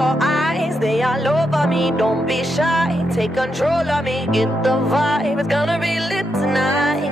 your eyes, they all over me. Don't be shy, take control of me. Get the vibe, it's gonna be lit tonight.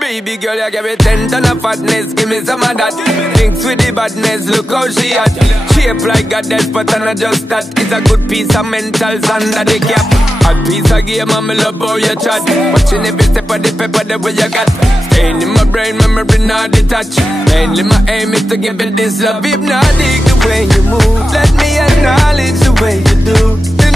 Baby girl, you give me ten ton of fatness, give me some of that. Thinks with the badness, look how she at. Shape like a death, but I'm not just that. It's a good piece of mental under the cap. A piece of game, I'm love how you chat. Watching every step of the paper, the way you got. Staying in my brain, memory not detached. Mainly my aim is to give it this love. Hypnotic the way you move. Let me acknowledge the way you do. Then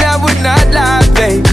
I would not lie, baby.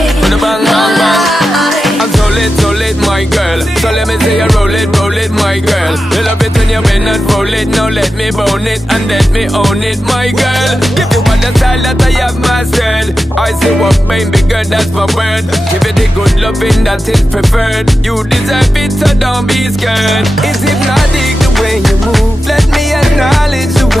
Girl. You love it when you win and roll it. Now let me bone it and let me own it, my girl. Give you all the style that I have mastered. I say what baby girl, that's my word. Give it the good loving that is it preferred. You deserve it, so don't be scared. It's hypnotic the way you move. Let me acknowledge the way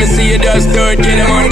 me see you just do it. Get. No lie.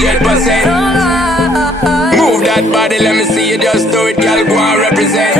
Move that body, let me see you just do it. Girl, go and represent.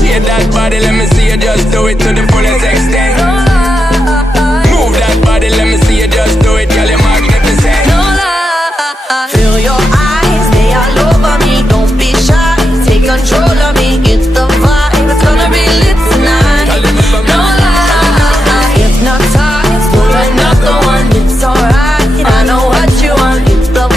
Shake that body, let me see you just do it to the fullest extent. Move that body, let me see you just do it, girl, you're magnificent. Feel your eyes,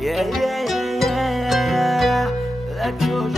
Yeah, yeah, yeah, yeah, yeah. Let your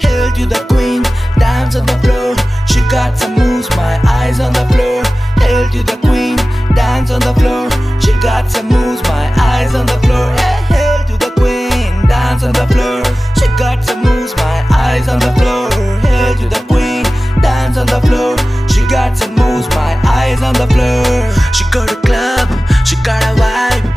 Hail to the queen, dance on the floor. She got some moves, my eyes on the floor. Hail to the queen, dance on the floor. She got some moves, my eyes on the floor. Hey, hail to the queen, dance on the floor. She got some moves, my eyes on the floor. Hail to the queen, dance on the floor. She got some moves, my eyes on the floor. She got a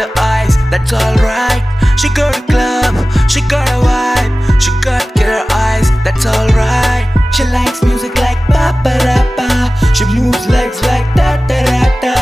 got eyes, that's alright. She got a club, she got a vibe, she got killer eyes, that's alright. She likes music like ba. She moves legs like da da da da.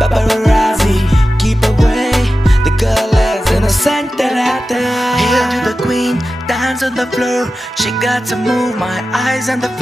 Paparazzi, keep away. The girl is innocent da da da. Hail to the queen, dance on the floor. She got to move, my eyes on the floor.